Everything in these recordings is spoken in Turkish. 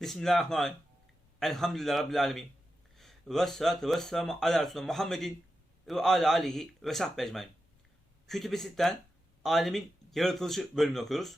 Bismillahirrahmanirrahim. Elhamdülillah Rabbil Alemin. Ve salatu ve selamu ala Resulü Muhammedin ve ala alihi ve sahbe ecmain. Kütübesitten alemin yaratılışı bölümünü okuyoruz.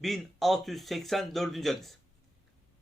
1684. hadis.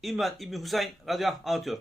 İmran İbni Husayn radıyallahu anh anlatıyor.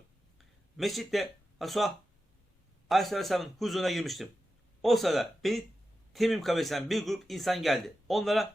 Mescitte Resulullah Aleyhisselam'ın huzuruna girmiştim. O sırada beni Temim kabilesinden bir grup insan geldi. Onlara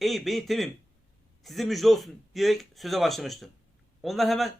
ey beni Temim size müjde olsun diyerek söze başlamıştı. Onlar hemen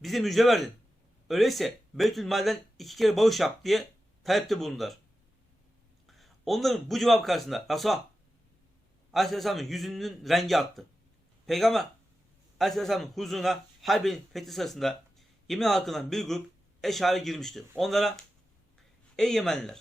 bize müjde verdin. Öyleyse Beytül Mal'den iki kere bağış yap diye talepte bulundular. Onların bu cevap karşısında Resulullah Aleyhisselam'ın yüzünün rengi attı. Peygamber Aleyhisselam'ın huzuruna Harbi'nin fethi sırasında Yemen halkından bir grup eşare girmişti. Onlara ey Yemenliler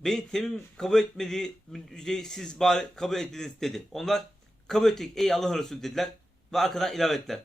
beni temim kabul etmediği müjdeyi siz bari kabul ettiniz dedi. Onlar kabul ettik ey Allah'ın Resulü dediler ve arkadan ilave ettiler.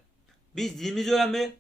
Biz dilimizi öğrenmeye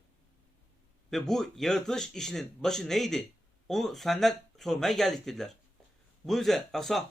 ve bu yaratılış işinin başı neydi? Onu senden sormaya geldik dediler. Bunun üzerine Resulullah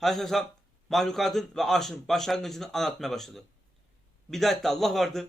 Aleyhisselam mahlukatın ve arşın başlangıcını anlatmaya başladı. Bidayette Allah vardı.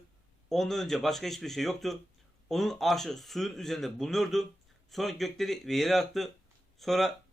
Ondan önce başka hiçbir şey yoktu. Onun arşı suyun üzerinde bulunuyordu. Sonra gökleri ve yere attı. Sonra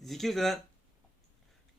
zikredilen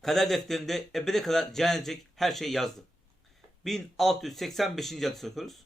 kader defterinde ebede kadar edecek her şey yazdı. 1685. hadis okuyoruz.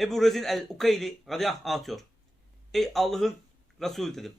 Ebu Rezin el-Ukayli radıyallahu anh anlatıyor. Ey Allah'ın Resulü dedim.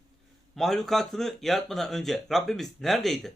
Mahlukatını yaratmadan önce Rabbimiz neredeydi?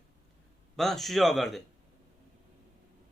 Bana şu cevap verdi.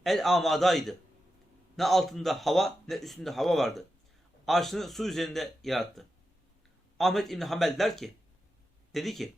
El amadaydı. Ne altında hava ne üstünde hava vardı. Arşını su üzerinde yarattı. Ahmet İbni Hanbel der ki, dedi ki,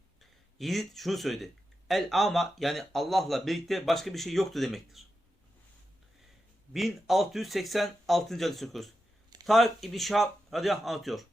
Yiğit şunu söyledi. El ama yani Allah'la birlikte başka bir şey yoktu demektir. 1686. hadis okuyoruz. Tarık İbni Şahab radıyallahu anh anlatıyor.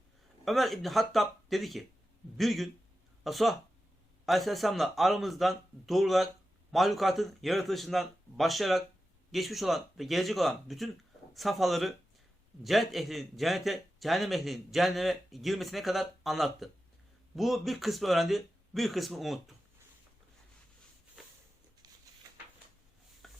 Ömer İbni Hattab dedi ki bir gün Resulullah Aleyhisselam'la aramızdan doğrularak mahlukatın yaratılışından başlayarak geçmiş olan ve gelecek olan bütün safhaları cennet ehlinin cennete, cehennem ehlinin cehenneme girmesine kadar anlattı. Bu bir kısmı öğrendi, bir kısmı unuttu.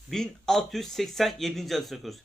1687. hadis okuyoruz.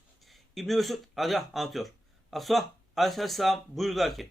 İbn-i Mesud anlatıyor. Resulullah aleyhisselam buyurdular ki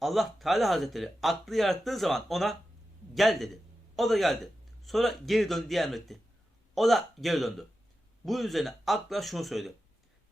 Allah Teala Hazretleri aklı yarattığı zaman ona gel dedi. O da geldi. Sonra geri dön diye emretti. O da geri döndü. Bunun üzerine akla şunu söyledi.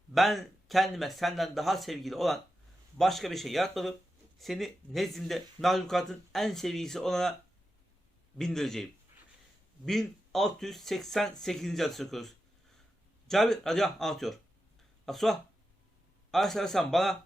Ben kendime senden daha sevgili olan başka bir şey yaratmadım. Seni nezdimde mahlukatın en sevgilisi olana bindireceğim. 1688. hadis okuyoruz. Cabir radıyallahu anlatıyor. Resulullah Aleyhisselam bana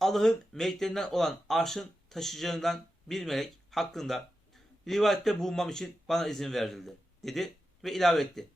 Allah'ın meleklerinden olan arşın taşıyıcılığından bir melek hakkında rivayette bulunmam için bana izin verildi dedi ve ilave etti.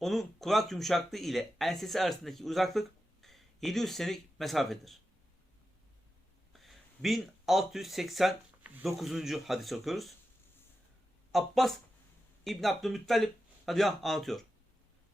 Onun kulak yumuşaklığı ile ensesi arasındaki uzaklık 700 senelik mesafedir. 1689. hadis okuyoruz. Abbas İbn Abdülmuttalip radıyallahu anlatıyor.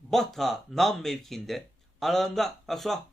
Bata Nam mevkiinde aralarında Resulullah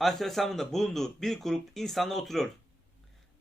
Aleyhisselam'ın da bulunduğu bir grup insanla oturuyordu.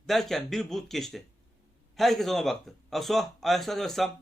Derken bir bulut geçti. Herkes ona baktı. Resulullah Aleyhisselam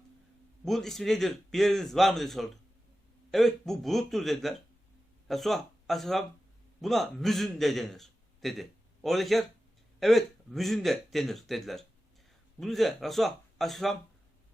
bunun ismi nedir bileniniz var mı diye sordu. Evet bu buluttur dediler. Resulullah Aleyhisselam buna müzün de denir dedi. Oradakiler evet müzün de denir dediler. Bunun üzerine Resulullah Aleyhisselam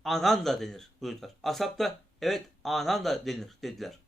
anan da denir buyurdular. Ashab da evet anan da denir dediler.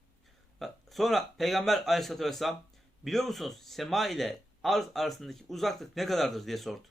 Sonra Peygamber Aleyhisselatü Vesselam biliyor musunuz sema ile arz arasındaki uzaklık ne kadardır diye sordu.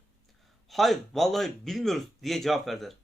Hayır vallahi bilmiyoruz diye cevap verdiler.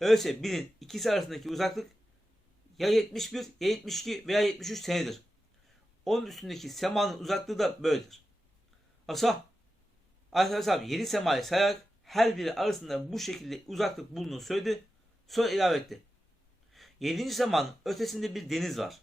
Öyleyse bilin ikisi arasındaki uzaklık ya 71 ya 72 veya 73 senedir. Onun üstündeki semanın uzaklığı da böyledir. Asah Aleyhisselam 7 semayı sayarak her biri arasında bu şekilde uzaklık bulunduğunu söyledi. Sonra ilave etti. 7. semanın ötesinde bir deniz var.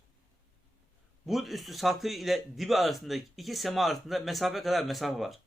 Bulut üstü satı ile dibi arasındaki iki sema arasında mesafe kadar mesafe var.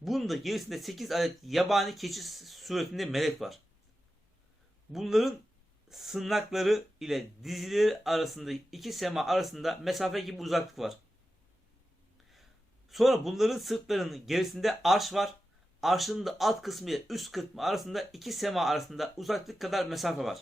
Bunun da gerisinde 8 adet yabani keçi suretinde melek var. Bunların sınakları ile dizileri arasında iki sema arasında mesafe gibi uzaklık var. Sonra bunların sırtlarının gerisinde arş var. Arşın da alt kısmı ile üst kısmı arasında iki sema arasında uzaklık kadar mesafe var.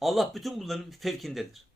Allah bütün bunların fevkindedir.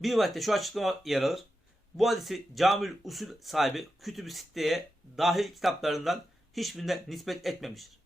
Bir rivayette şu açıklama yer alır. Bu hadisi Camül Usul sahibi Kütüb-i Sitte'ye dahil kitaplarından hiçbirine nispet etmemiştir.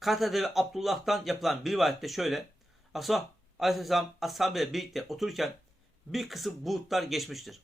Katade ve Abdullah'tan yapılan bir rivayette şöyle. Asa Aleyhisselam ashabıyla birlikte otururken bir kısım bulutlar geçmiştir.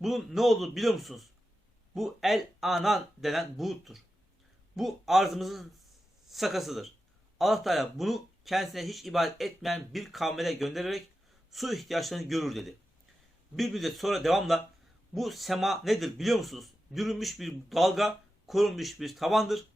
Bunun ne olduğunu biliyor musunuz? Bu El Anan denen buluttur. Bu arzımızın sakasıdır. Allah Teala bunu kendisine hiç ibadet etmeyen bir kavmele göndererek su ihtiyaçlarını görür dedi. Bir müddet sonra devamla bu sema nedir biliyor musunuz? Dürülmüş bir dalga, korunmuş bir tavandır.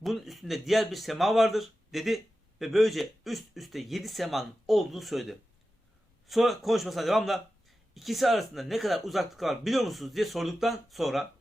Bunun üstünde diğer bir sema vardır dedi ve böylece üst üste yedi semanın olduğunu söyledi. Sonra konuşmasına devamla ikisi arasında ne kadar uzaklık var biliyor musunuz diye sorduktan sonra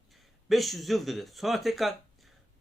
500 yıl dedi. Sonra tekrar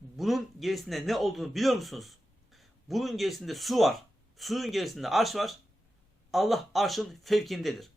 bunun gerisinde ne olduğunu biliyor musunuz? Bunun gerisinde su var. Suyun gerisinde arş var. Allah arşın fevkindedir.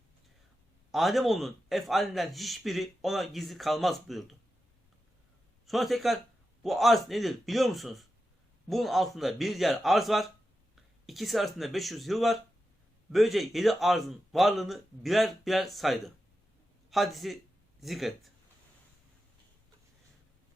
Ademoğlunun efalinden hiçbiri ona gizli kalmaz buyurdu. Sonra tekrar bu arz nedir biliyor musunuz? Bunun altında bir diğer arz var. İkisi arasında 500 yıl var. Böylece yedi arzın varlığını birer birer saydı. Hadisi zikretti.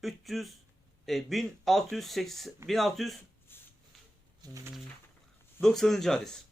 300 e, 1680 1600 90. hadis.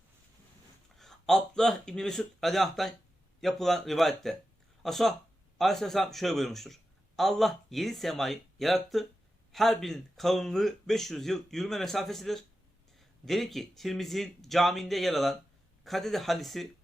Abdullah İbni Mesud radıyallahu yapılan rivayette Asa Aleyhisselam şöyle buyurmuştur. Allah yedi semayı yarattı. Her birinin kalınlığı 500 yıl yürüme mesafesidir. Dedim ki Tirmizi'nin caminde yer alan Kadede hadisi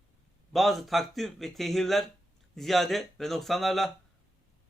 bazı takdim ve tehirler ziyade ve noksanlarla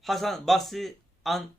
Hasan Basri an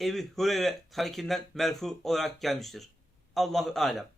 Ebi Hureyre tarikinden merfu olarak gelmiştir. Allahu alem.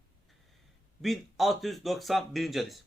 1691. hadis.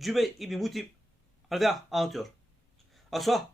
Cübey İbni Mutib anlatıyor. Asah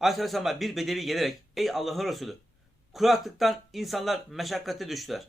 Aleyhisselam'a bir bedevi gelerek ey Allah'ın Resulü kuraklıktan insanlar meşakkate düştüler.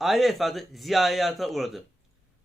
Aile efradı ziyayata uğradı.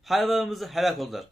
Hayvanlarımızı helak oldular.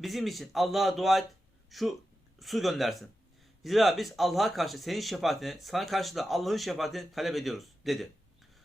Bizim için Allah'a dua et şu su göndersin. Zira biz Allah'a karşı senin şefaatini, sana karşı da Allah'ın şefaatini talep ediyoruz dedi.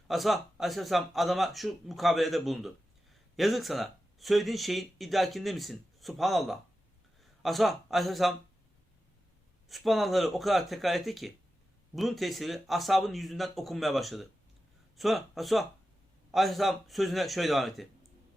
Asa Aleyhisselam adama şu mukabelede bulundu. Yazık sana. Söylediğin şeyin idrakinde misin? Subhanallah. Asa Aleyhisselam Subhanallah'ı o kadar tekrar etti ki bunun tesiri ashabın yüzünden okunmaya başladı. Sonra Asa Aleyhisselam sözüne şöyle devam etti.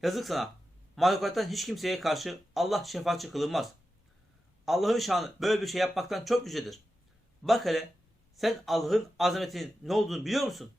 Yazık sana. Mahlukattan hiç kimseye karşı Allah şefaatçi kılınmaz. Allah'ın şanı böyle bir şey yapmaktan çok yücedir. Bak hele sen Allah'ın azametinin ne olduğunu biliyor musun?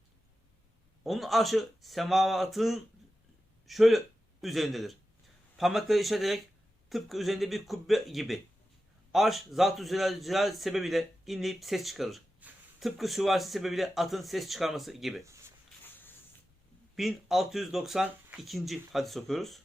Onun arşı semavatının şöyle üzerindedir. Parmakları işleterek tıpkı üzerinde bir kubbe gibi. Arş zat-ı zelal sebebiyle inleyip ses çıkarır. Tıpkı süvarisi sebebiyle atın ses çıkarması gibi. 1692. hadis okuyoruz.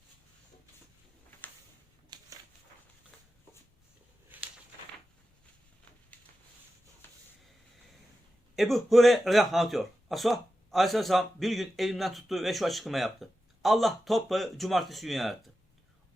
Ebu Hureyre anlatıyor. Asla Aleyhisselam bir gün elimden tuttu ve şu açıklama yaptı. Allah toprağı cumartesi günü yarattı.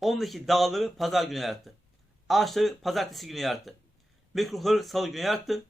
Ondaki dağları pazar günü yarattı. Ağaçları pazartesi günü yarattı. Mekruhları salı günü yarattı.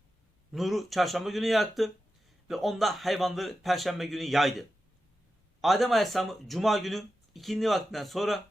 Nuru çarşamba günü yarattı. Ve onda hayvanları perşembe günü yaydı. Adem Aleyhisselam'ı cuma günü ikindi vaktinden sonra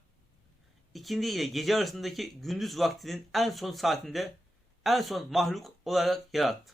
ikindi ile gece arasındaki gündüz vaktinin en son saatinde en son mahluk olarak yarattı.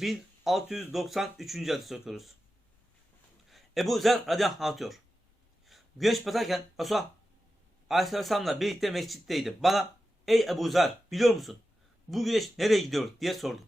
1693. hadis okuyoruz. Ebu Zer radıyallahu anlatıyor. Güneş batarken Resulullah Aleyhisselam'la birlikte mescitteydim. Bana ey Ebu Zer biliyor musun? Bu güneş nereye gidiyor diye sordu.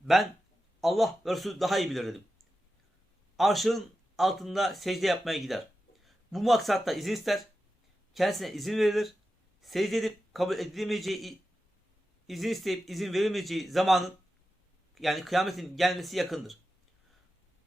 Ben Allah Resulü daha iyi bilir dedim. Arşın altında secde yapmaya gider. Bu maksatta izin ister. Kendisine izin verilir. Secde edip kabul edilemeyeceği izin isteyip izin verilmeyeceği zamanın yani kıyametin gelmesi yakındır.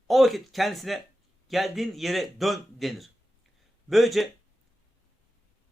O vakit kendisine geldiğin yere dön denir. Böylece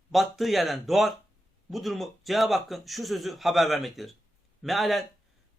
battığı yerden doğar. Bu durumu Cenab-ı Hakk'ın şu sözü haber vermektedir. Mealen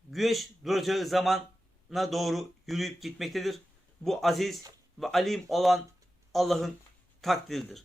güneş duracağı zamana doğru yürüyüp gitmektedir. Bu aziz ve alim olan Allah'ın takdiridir.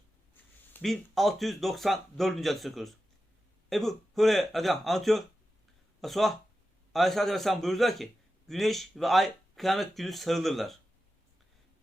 1694. hadis okuyoruz. Ebu Hureyre radıyallahu anlatıyor. Resulullah Aleyhisselatü Vesselam buyurdular ki güneş ve ay kıyamet günü sarılırlar.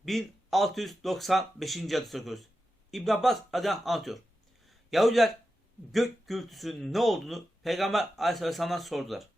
1695. hadis okuyoruz. İbn Abbas adına anlatıyor. Yahudiler gök gürültüsünün ne olduğunu Peygamber Aleyhisselam'dan sordular.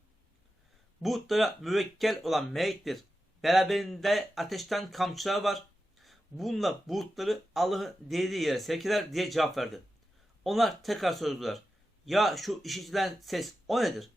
Buğutlara müvekkel olan melektir. Beraberinde ateşten kamçılar var. Bununla buğutları Allah'ın dediği yere sevk diye cevap verdi. Onlar tekrar sordular. Ya şu işitilen ses o nedir?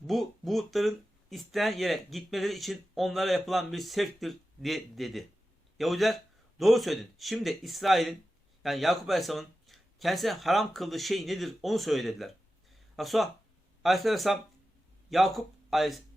Bu buğutların istenen yere gitmeleri için onlara yapılan bir sevktir diye dedi. Yahudiler doğru söyledin. Şimdi İsrail'in yani Yakup Aleyhisselam'ın kendisine haram kıldığı şey nedir onu söylediler. Resulullah Aleyhisselam Yakup Aleyhisselam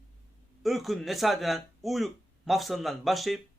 ırkın nesal denen uyluk mafsalından başlayıp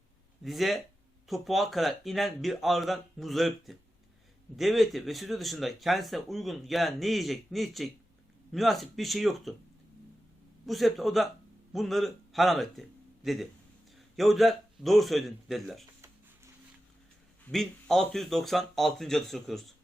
dize topuğa kadar inen bir ağrıdan muzdaripti. Devleti ve sütü dışında kendisine uygun gelen ne yiyecek ne içecek münasip bir şey yoktu. Bu sebeple o da bunları haram etti dedi. Yahudiler doğru söyledin dediler. 1696. hadis okuyoruz.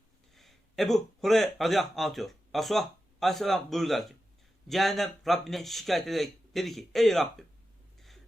Ebu Hureyre radıyallahu anh anlatıyor. Resulullah aleyhisselam buyurdular ki Cehennem Rabbine şikayet ederek dedi ki ey Rabbim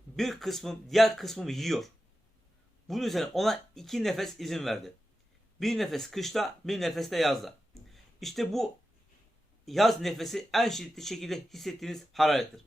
bir kısmım diğer kısmımı yiyor. Bunun üzerine ona iki nefes izin verdi. Bir nefes kışta bir nefes de yazda. İşte bu yaz nefesi en şiddetli şekilde hissettiğiniz hararettir.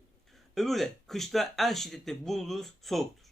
Öbürü de kışta en şiddetli bulduğunuz soğuktur.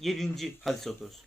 1697. hadis okuyoruz.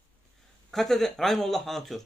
Katede Rahimullah anlatıyor.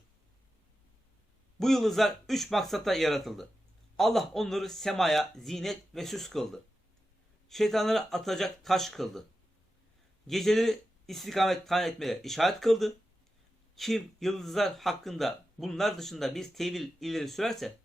Bu yıldızlar üç maksatla yaratıldı. Allah onları semaya zinet ve süs kıldı. Şeytanlara atacak taş kıldı. Geceleri istikamet tayin etmeye işaret kıldı. Kim yıldızlar hakkında bunlar dışında bir tevil ileri sürerse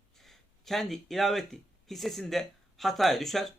kendi ilaveti hissesinde hataya düşer,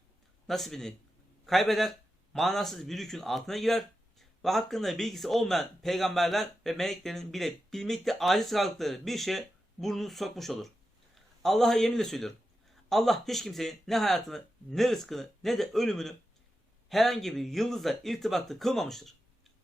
nasibini kaybeder, manasız bir yükün altına girer ve hakkında bilgisi olmayan peygamberler ve meleklerin bile bilmekte aciz kaldıkları bir şeye burnunu sokmuş olur. Allah'a yeminle söylüyorum. Allah hiç kimsenin ne hayatını, ne rızkını, ne de ölümünü herhangi bir yıldızla irtibatlı kılmamıştır.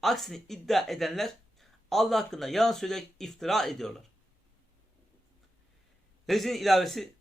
Aksini iddia edenler Allah hakkında yalan söyleyerek iftira ediyorlar. Rezilin ilavesi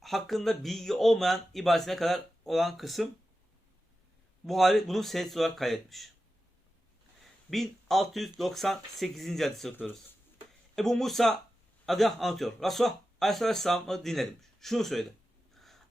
hakkında bilgi olmayan ibadetine kadar olan kısım Buhari bunu senet olarak kaydetmiş. 1698. hadis okuyoruz. Ebu Musa adı anlatıyor. Resulullah Aleyhisselam'ı dinledim. Şunu söyledi.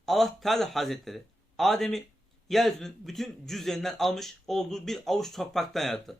Allah Teala Hazretleri Adem'i yeryüzünün bütün cüzlerinden almış olduğu bir avuç topraktan yarattı.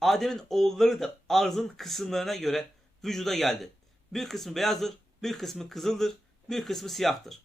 Adem'in oğulları da arzın kısımlarına göre vücuda geldi. Bir kısmı beyazdır, bir kısmı kızıldır, bir kısmı siyahtır.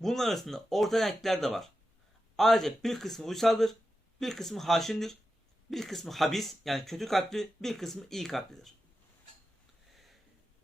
Bunun arasında orta renkler de var. Ayrıca bir kısmı uysaldır, bir kısmı haşindir, bir kısmı habis yani kötü kalpli, bir kısmı iyi kalplidir.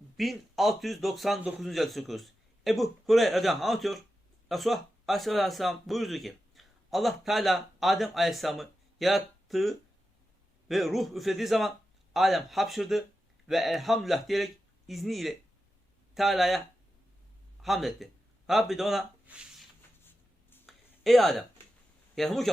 1699. hadis okuyoruz. Ebu Hureyre radıyallahu anlatıyor. Resulullah aleyhisselam buyurdu ki Allah Teala Adem aleyhisselamı yarattığı ve ruh üflediği zaman Adem hapşırdı ve elhamdülillah diyerek izniyle Teala'ya hamd etti. Rabbi de ona Ey Adem Yerhamuk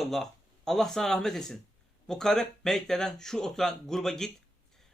Allah sana rahmet etsin. Mukarreb meleklerden şu oturan gruba git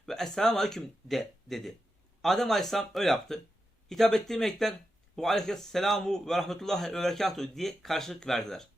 ve Esselamu Aleyküm de dedi. Adem Aleyhisselam öyle yaptı. Hitap ettiği melekler bu Aleyhisselamu ve Rahmetullahi ve Berekatuhu diye karşılık verdiler.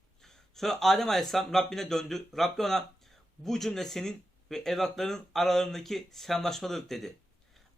Sonra Adem Aleyhisselam Rabbine döndü. Rabbi ona bu cümle senin ve evlatlarının aralarındaki selamlaşmadır dedi.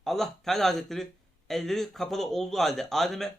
Allah Teala Hazretleri elleri kapalı olduğu halde Adem'e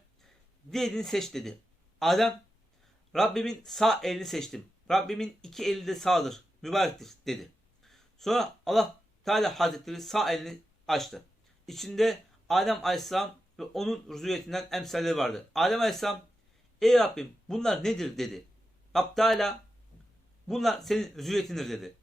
dilediğini seç dedi. Adem Rabbimin sağ elini seçtim. Rabbimin iki eli de sağdır, mübarektir dedi. Sonra Allah Teala Hazretleri sağ elini açtı. İçinde Adem Aleyhisselam ve onun zürriyetinden emsalleri vardı. Adem Aleyhisselam Ey Rabbim bunlar nedir dedi. Rab Teala bunlar senin zürriyetindir dedi.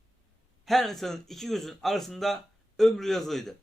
Her insanın iki gözün arasında ömrü yazılıydı.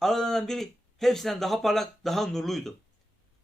Aralarından biri hepsinden daha parlak, daha nurluydu.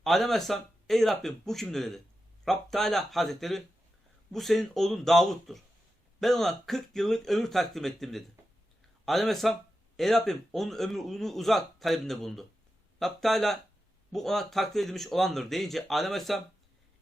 Adem Aleyhisselam ey Rabbim bu kimdir dedi. Rab Teala Hazretleri bu senin oğlun Davut'tur. Ben ona 40 yıllık ömür takdim ettim dedi. Adem Aleyhisselam ey Rabbim onun ömrünü uzat talebinde bulundu. Rab Teala bu ona takdir edilmiş olandır deyince Adem Aleyhisselam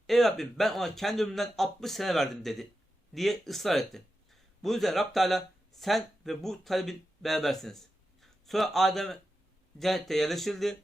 ey Rabbim ben ona kendi ömrümden 60 sene verdim dedi diye ısrar etti. Bu yüzden Rab Teala sen ve bu talebin berabersiniz. Sonra Adem cennette yerleştirildi.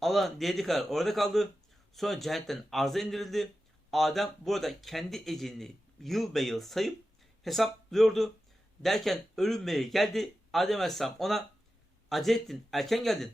Allah'ın dilediği kadar orada kaldı. Sonra cennetten arza indirildi. Adem burada kendi ecelini yıl be yıl sayıp hesaplıyordu. Derken ölüm meleği geldi. Adem Aleyhisselam ona acele ettin, erken geldin.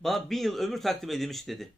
bana bin yıl ömür takdim edilmiş dedi.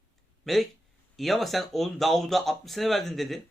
Melek iyi ama sen oğlum Davud'a 60 sene verdin dedi.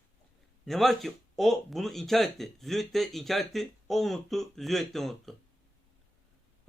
Ne var ki o bunu inkar etti. Zühret de inkar etti. O unuttu. Zühret de unuttu.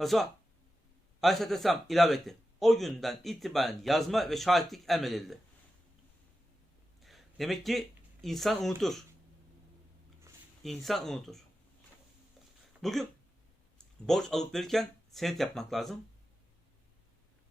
Resulullah Aleyhisselatü Vesselam ilave etti. O günden itibaren yazma ve şahitlik emredildi. Demek ki insan unutur. İnsan unutur. Bugün borç alıp verirken senet yapmak lazım.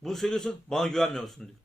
Bunu söylüyorsun bana güvenmiyor musun diyor.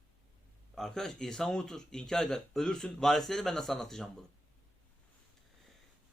Arkadaş insan unutur, inkar eder, ölürsün. Varislere ben nasıl anlatacağım bunu?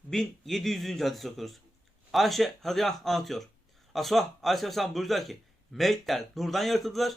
1700. hadis okuyoruz. Ayşe anh anlatıyor. Resulullah aleyhisselam buyurdular ki Melekler nurdan yaratıldılar.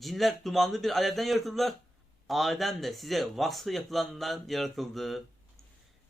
Cinler dumanlı bir alevden yaratıldılar. Adem de size vasfı yapılandan yaratıldı.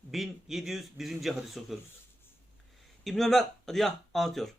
1701. hadis okuyoruz. İbn Ömer anh anlatıyor.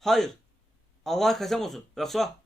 Hayır. Allah'a kasem olsun. Resulullah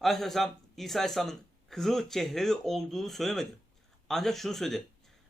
aleyhisselam İsa aleyhisselamın kızıl çehreli olduğunu söylemedi. Ancak şunu söyledi.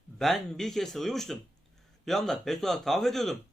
Ben bir kez uyumuştum. Rüyamda Beytullah tavaf ediyordum.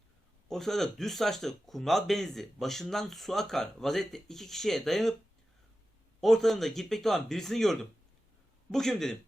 O sırada düz saçlı, kumral benizli, başından su akar vaziyette iki kişiye dayanıp ortalarında gitmekte olan birisini gördüm. Bu kim dedim.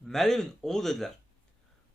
Meryem'in oğlu dediler.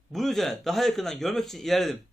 Bunun üzerine daha yakından görmek için ilerledim.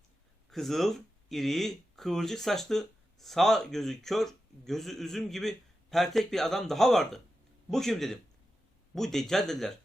Kızıl, iri, kıvırcık saçlı, sağ gözü kör, gözü üzüm gibi pertek bir adam daha vardı. Bu kim dedim. Bu Deccal dediler.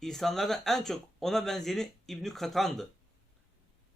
İnsanlardan en çok ona benzeyeni İbnü Katan'dı.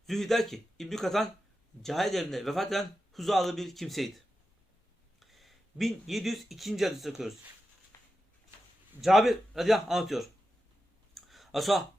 Zühri der ki İbnü Katan cahil devrinde vefat eden huzalı bir kimseydi. 1702. hadis okuyoruz. Cabir radıyallahu anh anlatıyor. Resulullah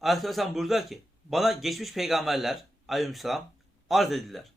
aleyhisselam buyurdular ki bana geçmiş peygamberler aleyhisselam arz edildiler.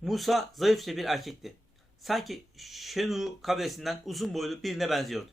Musa zayıfça bir erkekti. Sanki Şenu kabilesinden uzun boylu birine benziyordu.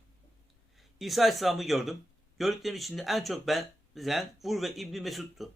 İsa aleyhisselamı gördüm. Gördüklerim içinde en çok benzeyen Ur ve İbni Mesud'tu.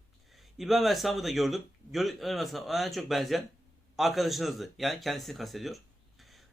İbrahim Aleyhisselam'ı da gördüm. Gördüklerim ona en çok benzeyen arkadaşınızdı. Yani kendisini kastediyor.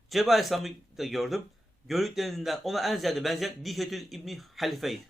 Cebrail Aleyhisselam'ı da gördüm. Gördüklerinden ona en ziyade benzeyen Dihiyetül İbni Halife'ydi.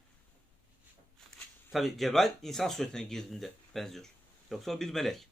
Tabi Cebrail insan suretine girdiğinde benziyor. Yoksa o bir melek.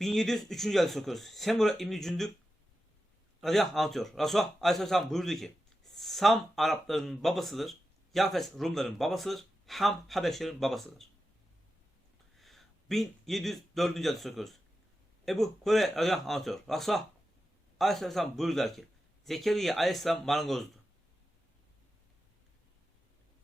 1703. hadis okuyoruz. Semura İbni Cündük radıyallahu anlatıyor. Resulullah Aleyhisselam buyurdu ki Sam Arapların babasıdır. Yafes Rumların babasıdır. Ham Habeşlerin babasıdır. 1704. hadis okuyoruz. Ebu Hureyre radıyallahu anlatıyor. Resulullah Aleyhisselam buyurdular ki Zekeriya Aleyhisselam marangozdu.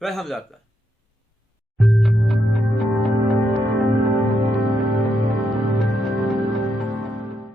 Velhamdülillah.